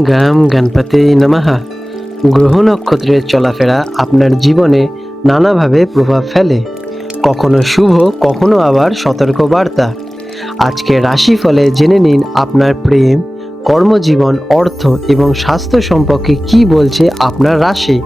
গাম গণপতি নমঃ। গ্রহ নক্ষত্রের চলাফেরা আপনার জীবনে নানাভাবে প্রভাব ফেলে। কখনো শুভ, কখনো আবার সতর্ক বার্তা। আজকে রাশিফলে জেনে নিন আপনার প্রেম, কর্মজীবন, অর্থ এবং স্বাস্থ্য সম্পর্কে কি বলছে আপনার রাশি।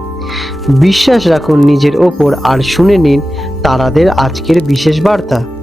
বিশ্বাস রাখুন নিজের ওপর আর শুনে নিন তারাদের আজকের বিশেষ বার্তা।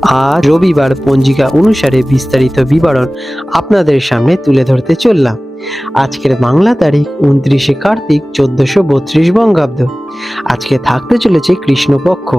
আজ রবিবার পঞ্জিকা অনুসারে বিস্তারিত বিবরণ আপনাদের সামনে তুলে ধরতে চললাম। আজকের বাংলা তারিখ উনত্রিশে কার্তিক চোদ্দশো বত্রিশ বঙ্গাব্দ। আজকে থাকতে চলেছে কৃষ্ণপক্ষ।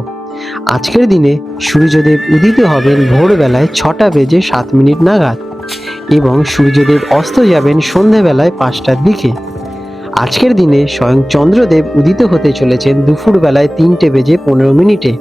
আজকের দিনে সূর্যদেব উদিত হবেন ভোরবেলায় ছটা বেজে সাত মিনিট নাগাদ এবং সূর্যদেব অস্ত যাবেন সন্ধেবেলায় পাঁচটার দিকে। আজকের দিনে স্বয়ং চন্দ্রদেব উদিত হতে চলেছেন দুপুরবেলায় তিনটে বেজে পনেরো মিনিটে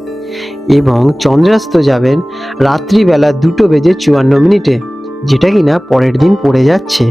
এবং চন্দ্রাস্ত যাবেন রাত্রিবেলা দুটো বেজে চুয়ান্ন মিনিটে, যেটা কিনা পরের দিন পড়ে যাচ্ছে।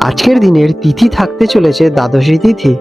আজকের দিনের তিথি থাকতে চলেছে দ্বাদশী তিথি,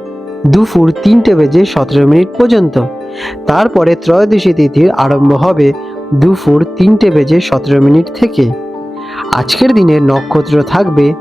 দুপুর তিনটে বেজে সতেরো মিনিট পর্যন্ত। তারপরে ত্রয়োদশী তিথির আরম্ভ হবে দুপুর তিনটে বেজে সতেরো মিনিট থেকে। আজকের দিনের নক্ষত্র থাকবে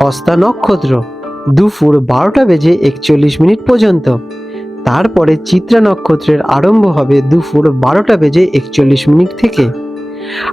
হস্তা নক্ষত্র। দুপুর বারোটা বেজে একচল্লিশ মিনিট পর্যন্ত। তারপরে চিত্রা নক্ষত্রের আরম্ভ হবে দুপুর বারোটা বেজে একচল্লিশ মিনিট থেকে।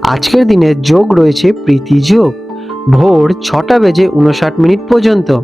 আজকের দিনে যোগ রয়েছে প্রীতি যোগ। ভোর ছটা বেজে উনষাট মিনিট পর্যন্ত।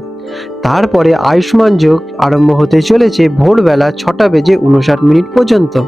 তারপরে আয়ুষ্মান যোগ আরম্ভ হতে চলেছে ভোরবেলা ছটা বেজে উনষাট মিনিট পর্যন্ত।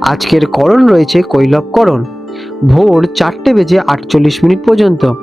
আজকের করণ রয়েছে কৈলবকরণ ভোর চারটে বেজে আটচল্লিশ মিনিট পর্যন্ত।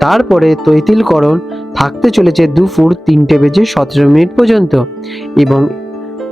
তারপরে তৈতিলকরণ থাকতে চলেছে দুপুর তিনটে বেজে সতেরো মিনিট পর্যন্ত এবং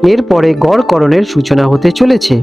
এরপরে গড়করণের সূচনা হতে চলেছে।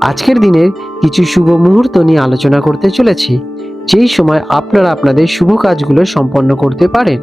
আজকের দিনের কিছু শুভ মুহূর্ত নিয়ে আলোচনা করতে চলেছি। যেই সময় আপনারা আপনাদের শুভ কাজগুলো সম্পন্ন করতে পারেন।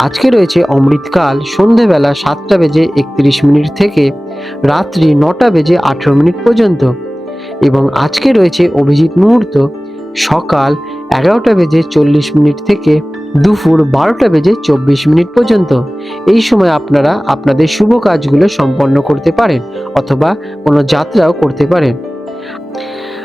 আজকে রয়েছে অমৃতকাল, সন্ধেবেলা সাতটা বেজে একত্রিশ মিনিট থেকে রাত্রি নটা বেজে আঠেরো মিনিট পর্যন্ত এবং আজকে রয়েছে অভিজিৎ মুহূর্ত সকাল এগারোটা বেজে চল্লিশ মিনিট থেকে দুপুর বারোটা বেজে চব্বিশ মিনিট পর্যন্ত। এই সময় আপনারা আপনাদের শুভ কাজগুলো সম্পন্ন করতে পারেন অথবা কোনো যাত্রাও করতে পারেন।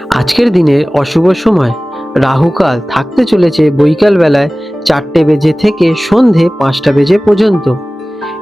আজকের দিনের অশুভ সময়। রাহুকাল থাকতে চলেছে বৈকাল বেলায় চারটে বেজে থেকে সন্ধে পাঁচটা বেজে পর্যন্ত।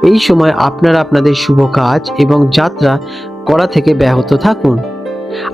এই সময় আপনারা আপনাদের শুভ কাজ এবং যাত্রা করা থেকে ব্যাহত থাকুন।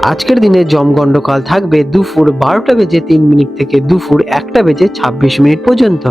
আজকের দিনে জমগণ্ডকাল থাকবে দুপুর বারোটা বেজে তিন মিনিট থেকে দুপুর একটা বেজে ছাব্বিশ মিনিট পর্যন্ত।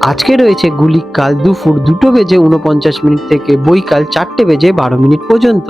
আজকে রয়েছে গুলিক কাল দুপুর দুটো বেজে উনপঞ্চাশ মিনিট থেকে বৈকাল চারটে বেজে বারো মিনিট পর্যন্ত।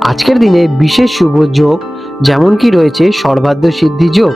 আজকের দিনে বিশেষ শুভ যোগ যেমন কি রয়েছে সর্বাধ্য সিদ্ধি যোগ।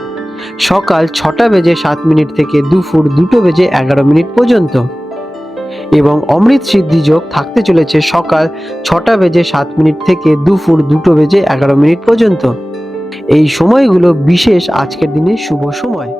সকাল ছটা বেজে সাত মিনিট থেকে দুপুর দুটো বেজে এগারো মিনিট পর্যন্ত। এবং অমৃত সিদ্ধি যোগ থাকতে চলেছে সকাল ছটা বেজে সাত মিনিট থেকে দুপুর দুটো বেজে এগারো মিনিট পর্যন্ত। এই সময়গুলো বিশেষ আজকের দিনে শুভ সময়।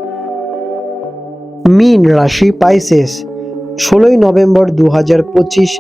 মিন রাশি পাইসেস। ষোলোই নভেম্বর দু পঁচিশ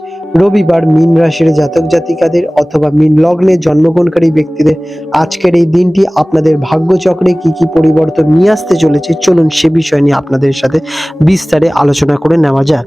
রবিবার মিন রাশির জাতক জাতিকাদের অথবা মিন লগ্নে জন্মগ্রহণকারী ব্যক্তিদের আজকের এই দিনটি আপনাদের ভাগ্যচক্রে কি কি পরিবর্তন নিয়ে আসতে চলেছে, চলুন সে বিষয় নিয়ে আপনাদের সাথে বিস্তারে আলোচনা করে নেওয়া যাক।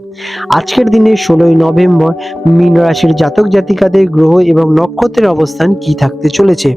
আজকের দিনে ষোলোই নভেম্বর মিন রাশির জাতক জাতিকাদের গ্রহ এবং নক্ষত্রের অবস্থান কি থাকতে চলেছে?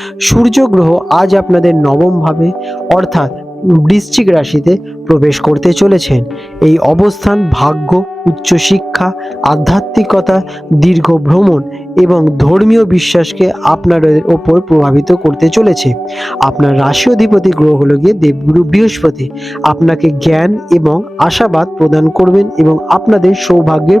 সূর্য গ্রহ আজ আপনাদের নবম ভাবে, অর্থাৎ বৃশ্চিক রাশিতে প্রবেশ করতে চলেছেন। এই অবস্থান ভাগ্য, উচ্চশিক্ষা, আধ্যাত্মিকতা, দীর্ঘ ভ্রমণ এবং ধর্মীয় বিশ্বাসকে আপনার ওপর প্রভাবিত করতে চলেছে। আপনার রাশি অধিপতি গ্রহ হল গিয়ে দেবগুরু বৃহস্পতি। আপনাকে জ্ঞান এবং আশাবাদ প্রদান করবেন এবং আপনাদের সৌভাগ্যের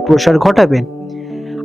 প্রসার ঘটাবেন।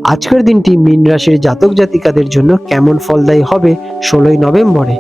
আজকের দিনটি মীন রাশির জাতক জাতিকাদের জন্য কেমন ফলদায়ী হবে ষোলোই নভেম্বরে?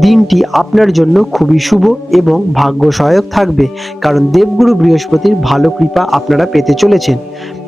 দিনটি আপনার জন্য খুবই শুভ এবং ভাগ্য সহায়ক থাকবে, কারণ দেবগুরু বৃহস্পতির ভালো কৃপা আপনারা পেতে চলেছেন।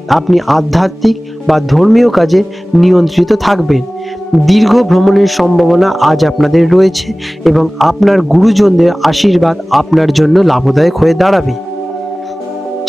আপনি আধ্যাত্মিক বা ধর্মীয় কাজে নিয়ন্ত্রিত থাকবেন। দীর্ঘ ভ্রমণের সম্ভাবনা আজ আপনাদের রয়েছে এবং আপনার গুরুজনদের আশীর্বাদ আপনার জন্য লাভদায়ক হয়ে দাঁড়াবে।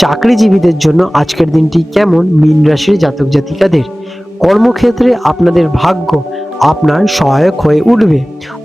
চাকরিজীবীদের জন্য আজকের দিনটি কেমন মীন রাশির জাতক জাতিকাদের? কর্মক্ষেত্রে আপনাদের ভাগ্য আপনার সহায়ক হয়ে উঠবে।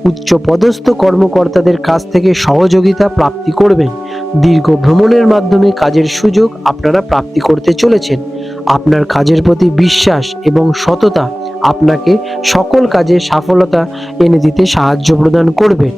উচ্চ পদস্থ কর্মকর্তাদের কাছ থেকে সহযোগিতা প্রাপ্তি করবেন। দীর্ঘ ভ্রমণের মাধ্যমে কাজের সুযোগ আপনারা প্রাপ্তি করতে চলেছেন। আপনার কাজের প্রতি বিশ্বাস এবং সততা আপনাকে সকল কাজে সফলতা এনে দিতে সাহায্য প্রদান করবে।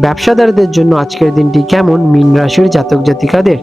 ব্যবসাদারদের জন্য আজকের দিনটি কেমন? মীন রাশির জাতক জাতিকাদের।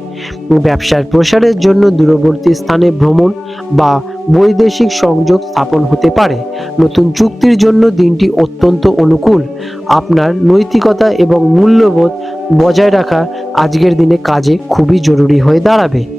ব্যবসার প্রসারের জন্য দূরবর্তী স্থানে ভ্রমণ বা বৈদেশিক সংযোগ স্থাপন হতে পারে। নতুন চুক্তির জন্য দিনটি অত্যন্ত অনুকূল। আপনার নৈতিকতা এবং মূল্যবোধ বজায় রাখা আজকের দিনে কাজে খুবই জরুরি হয়ে দাঁড়াবে।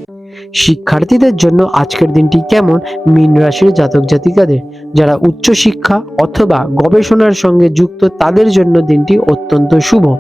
শিক্ষার্থীদের জন্য আজকের দিনটি কেমন মীন রাশির জাতক জাতিকাদের? যারা উচ্চ শিক্ষা অথবা গবেষণার সঙ্গে যুক্ত, তাদের জন্য দিনটি অত্যন্ত শুভ।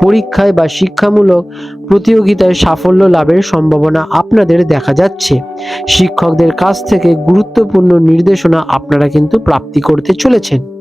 পরীক্ষায় বা শিক্ষামূলক প্রতিযোগিতায় সাফল্য লাভের সম্ভাবনা আপনাদের দেখা যাচ্ছে। শিক্ষকদের কাছ থেকে গুরুত্বপূর্ণ নির্দেশনা আপনারা কিন্তু প্রাপ্তি করতে চলেছেন।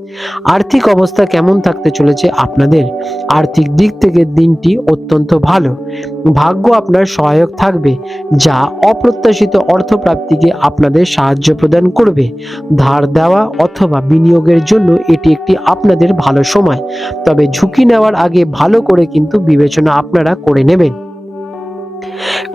আর্থিক অবস্থা কেমন থাকতে চলেছে আপনাদের? আর্থিক দিক থেকে দিনটি অত্যন্ত ভালো। ভাগ্য আপনার সহায়ক থাকবে, যা অপ্রত্যাশিত অর্থপ্রাপ্তিকে আপনাদের সাহায্য প্রদান করবে। ধার দেওয়া অথবা বিনিয়োগের জন্য এটি একটি আপনাদের ভালো সময়, তবে ঝুঁকি নেওয়ার আগে ভালো করে কিন্তু বিবেচনা আপনারা করে নেবেন।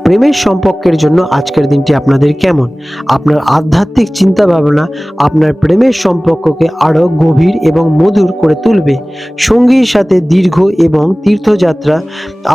প্রেমের সম্পর্কের জন্য আজকের দিনটি আপনাদের কেমন? আপনার আধ্যাত্মিক চিন্তা ভাবনা আপনার প্রেমের সম্পর্ককে আরও গভীর এবং মধুর করে তুলবে। সঙ্গীর সাথে দীর্ঘ এবং তীর্থযাত্রা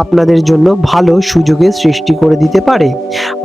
আপনাদের জন্য ভালো সুযোগের সৃষ্টি করে দিতে পারে।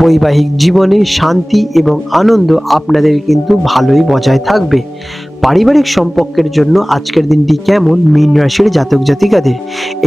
বৈবাহিক জীবনে শান্তি এবং আনন্দ আপনাদের কিন্তু ভালোই বজায় থাকবে। পারিবারিক সম্পর্কের জন্য আজকের দিনটি কেমন? মীন রাশির জাতক জাতিকাদের।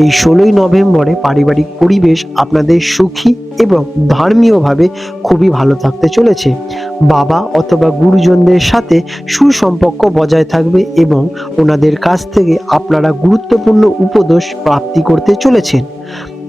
এই ষোলোই নভেম্বরে পারিবারিক পরিবেশ আপনাদের সুখী এবং ধর্মীয়ভাবে খুবই ভালো থাকতে চলেছে। বাবা অথবা গুরুজনদের সাথে সুসম্পর্ক বজায় থাকবে এবং ওনাদের কাছ থেকে আপনারা গুরুত্বপূর্ণ উপদেশ প্রাপ্তি করতে চলেছেন।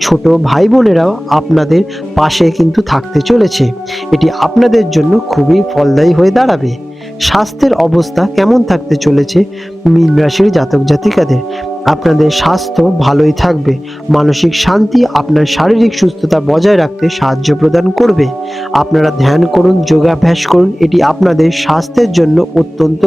ছোট ভাই বোনেরাও আপনাদের পাশে কিন্তু থাকতে চলেছে। এটি আপনাদের জন্য খুবই ফলদায়ী হয়ে দাঁড়াবে। স্বাস্থ্যের অবস্থা কেমন থাকতে চলেছে? মীন রাশির জাতক জাতিকাদের আপনাদের স্বাস্থ্য ভালোই থাকবে, মানসিক শান্তি আপনার শারীরিক সুস্থতা বজায় রাখতে সাহায্য প্রদান করবে। আপনারা ধ্যান করুন, যোগাভ্যাস করুন, এটি আপনাদের স্বাস্থ্যের জন্য অত্যন্ত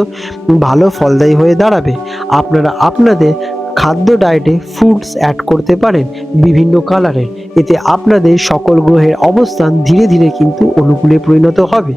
ভালো ফলদায়ী হয়ে দাঁড়াবে। আপনারা আপনাদের খাদ্য ডায়েটে ফুডস অ্যাড করতে পারেন বিভিন্ন কালারের এতে আপনাদের সকল গ্রহের অবস্থান ধীরে ধীরে কিন্তু অনুকূলে পরিণত হবে।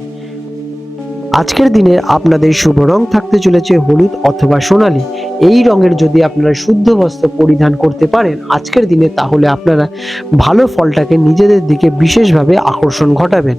আজকের দিনে আপনাদের শুভ রং থাকতে চলেছে হলুদ অথবা সোনালী। এই রঙের যদি আপনারা শুদ্ধ বস্ত্র পরিধান করতে পারেন আজকের দিনে, তাহলে আপনারা ভালো ফলটাকে নিজেদের দিকে বিশেষভাবে আকর্ষণ ঘটাবেন।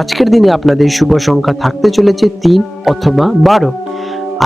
আজকের দিনে আপনাদের শুভ সংখ্যা থাকতে চলেছে তিন অথবা বারো।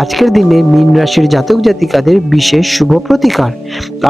আজকের দিনে মীন রাশির জাতক জাতিকাদের বিশেষ শুভ প্রতিকার।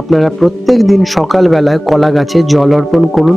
আপনারা প্রত্যেক দিন সকালবেলায় কলা গাছে জল অর্পণ করুন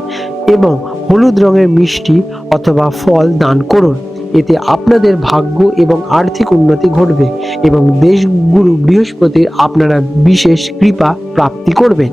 এবং হলুদ রঙের মিষ্টি অথবা ফল দান করুন। এতে আপনাদের ভাগ্য এবং আর্থিক উন্নতি ঘটবে এবং দেশগুরু বৃহস্পতির আপনারা বিশেষ কৃপা প্রাপ্তি করবেন।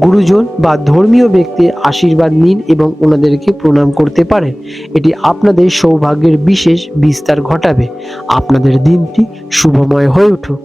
গুরুজন বা ধর্মীয় ব্যক্তির আশীর্বাদ নিন এবং ওনাদেরকে প্রণাম করতে পারেন। এটি আপনাদের সৌভাগ্যের বিশেষ বিস্তার ঘটাবে। আপনাদের দিনটি শুভময় হয়ে উঠুক।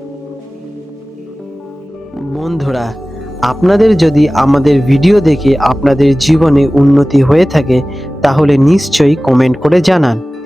বন্ধুরা, আপনাদের যদি আমাদের ভিডিও দেখে আপনাদের জীবনে উন্নতি হয়ে থাকে, তাহলে নিশ্চয়ই কমেন্ট করে জানান।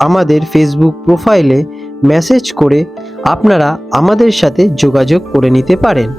আমাদের ফেসবুক প্রোফাইলে মেসেজ করে আপনারা আমাদের সাথে যোগাযোগ করে নিতে পারেন।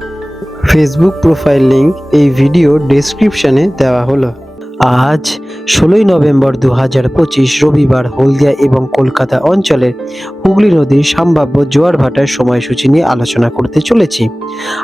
ফেসবুক প্রোফাইল লিংক এই ভিডিও ডেসক্রিপশনে দেওয়া হলো। আজ ষোলোই নভেম্বর দু হাজার পঁচিশ রবিবার হলদিয়া এবং কলকাতা অঞ্চলের হুগলি নদীর সম্ভাব্য জোয়ার ভাটার সময়সূচি নিয়ে আলোচনা করতে চলেছি।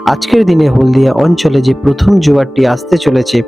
আজকের দিনে হলদিয়া অঞ্চলে যে প্রথম জোয়ারটি আসতে চলেছে,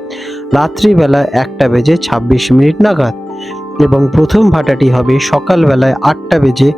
রাত্রিবেলা একটা বেজে ছাব্বিশ মিনিট নাগাদ। এবং প্রথম ভাটাটি হবে সকালবেলায় আটটা বেজে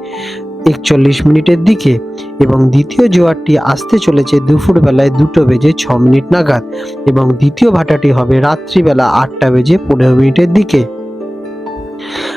একচল্লিশ মিনিটের দিকে এবং দ্বিতীয় জোয়ারটি আসতে চলেছে দুপুরবেলায় দুটো বেজে ছ মিনিট নাগাদ এবং দ্বিতীয় ভাটাটি হবে রাত্রিবেলা আটটা বেজে পনেরো মিনিটের দিকে।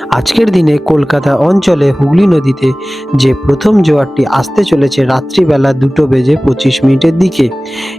আজকের দিনে কলকাতা অঞ্চলে হুগলি নদীতে যে প্রথম জোয়ারটি আসতে চলেছে রাত্রিবেলা দুটো বেজে পঁচিশ মিনিটের দিকে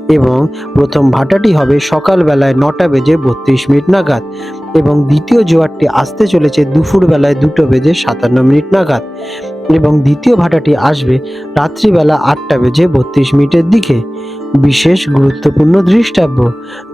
এবং প্রথম ভাটাটি হবে সকালবেলায় নটা বেজে বত্রিশ মিনিট নাগাদ এবং দ্বিতীয় জোয়ারটি আসতে চলেছে দুপুরবেলায় দুটো বেজে সাতান্ন মিনিট নাগাদ। এবং দ্বিতীয় ভাটাটি আসবে রাত্রিবেলা আটটা বেজে বত্রিশ মিনিটের দিকে। বিশেষ গুরুত্বপূর্ণ দৃষ্টাব্য,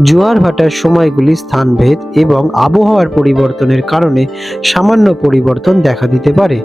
জোয়ার ভাটার সময়গুলি স্থানভেদ এবং আবহাওয়ার পরিবর্তনের কারণে সামান্য পরিবর্তন দেখা দিতে পারে।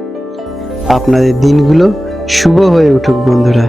আপনাদের দিনগুলো শুভ হয়ে উঠুক বন্ধুরা।